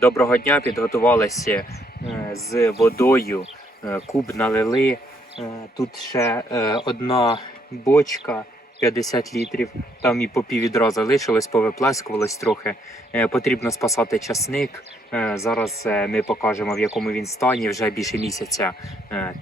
Доброго дня, підготувалися е, з водою, е, куб налили. Е, Тут ще одна бочка 50 літрів, там і по пів відра залишилось, повиплескувалось трохи. Потрібно спасати часник. Зараз ми покажемо, в якому він стані. Вже більше місяця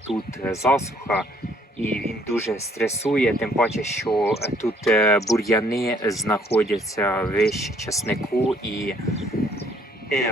тут засуха. І він дуже стресує, тим паче, що тут бур'яни знаходяться вище часнику, і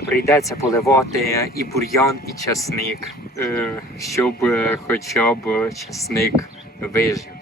прийдеться поливати і бур'ян, і часник, е, щоб е, хоча б часник вижив.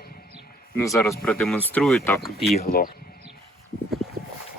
Ну, зараз продемонструю так бігло.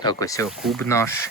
Так, ось куб наш.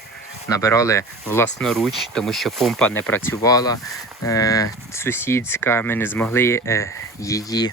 Набирали власноруч, тому що помпа не працювала е, сусідська. Ми не змогли е, її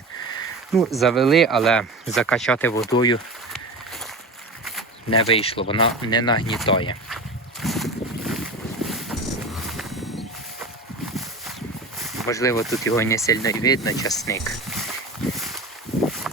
ну, завели, але закачати водою не вийшло, вона не нагнітає. Можливо, тут його не сильно й видно, часник.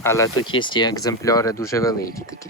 Але тут є і екземпляри дуже великі такі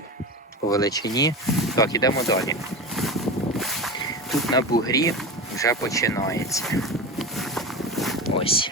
по величині. Так, ідемо далі. Тут на бугрі вже починається. Ось.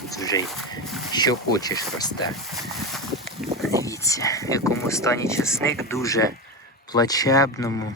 Тут вже що хочеш росте. Дивіться, в якому стані часник дуже плачебному.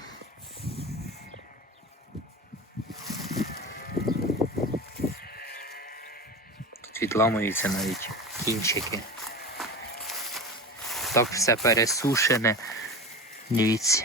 Тут відламуються навіть кінчики. Так все пересушене. Дивіться.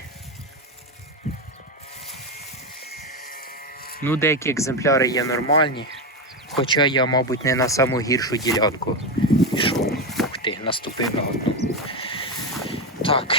Ну, деякі екземпляри є нормальні. Хоча я, мабуть, не на саму гіршу ділянку пішов. Ух ти, наступив на одну. Так,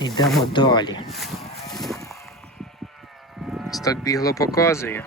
йдемо далі. Ось так бігло показує.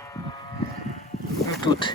Ну тут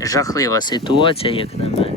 жахлива ситуація, як на мене.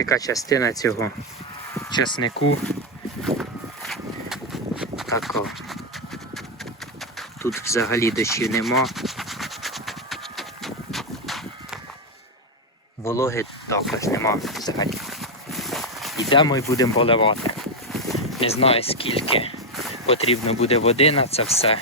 Велика частина цього часнику тако. Тут взагалі дощів нема. Вологи також нема взагалі. Йдемо і будемо поливати. Не знаю скільки потрібно буде води на це все.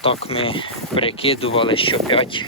Так ми прикидували, що 5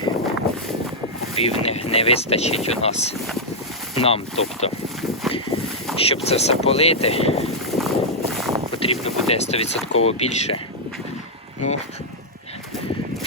кубів не вистачить у нас. Нам, тобто, щоб це все полити, потрібно буде 100% більше. Ну,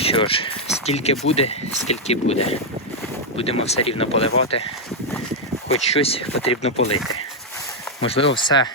що ж, скільки буде, скільки буде. Будемо все рівно поливати. Хоч щось потрібно полити. Можливо, все.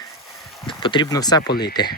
Потрібно все полити.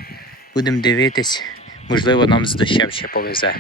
Будемо дивитись, можливо, нам з дощем ще повезе.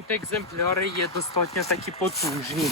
Тут екземпляри є достатньо такі потужні.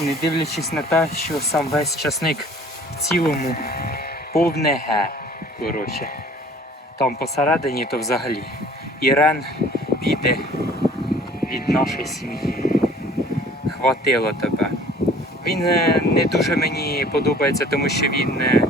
Не дивлячись на те, що сам весь часник в цілому повне Г. Коротше. Там посередині то взагалі. Ірен піде від нашої сім'ї. Хватило тебе. Він е, не дуже мені подобається, тому що він е,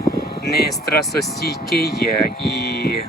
не стресостійкий і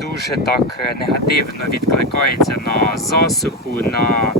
дуже так е, негативно відкликається на засуху, на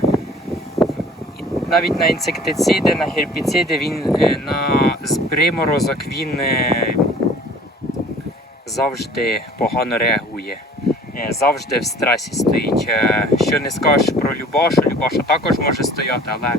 навіть на інсектициди, на гербіциди, він е, на приморозок він е, завжди погано реагує. Завжди в стресі стоїть. Що не скажеш про Любашу, Любаша також може стояти, але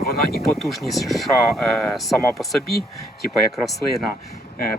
вона і потужніша сама по собі, типу як рослина,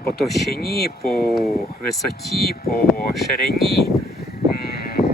по товщині, по висоті, по ширині.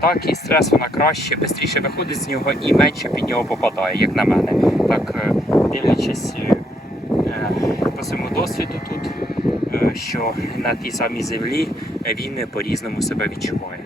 Так і стрес вона краще, швидше виходить з нього і менше під нього попадає, як на мене. Так, е, дивлячись е, е, по своєму досвіду тут, е, що на тій самій землі е, він по-різному себе відчуває.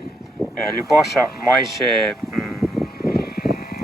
Е, Любаша майже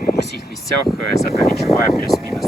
в усіх місцях е, себе відчуває плюс-мінус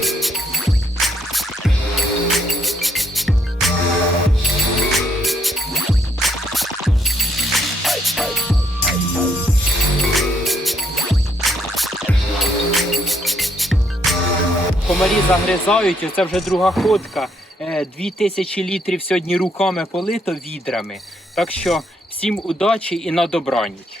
Комарі загризають, це вже друга ходка. Е, Дві тисячі літрів сьогодні руками полито відрами. Так що всім удачі і на добраніч.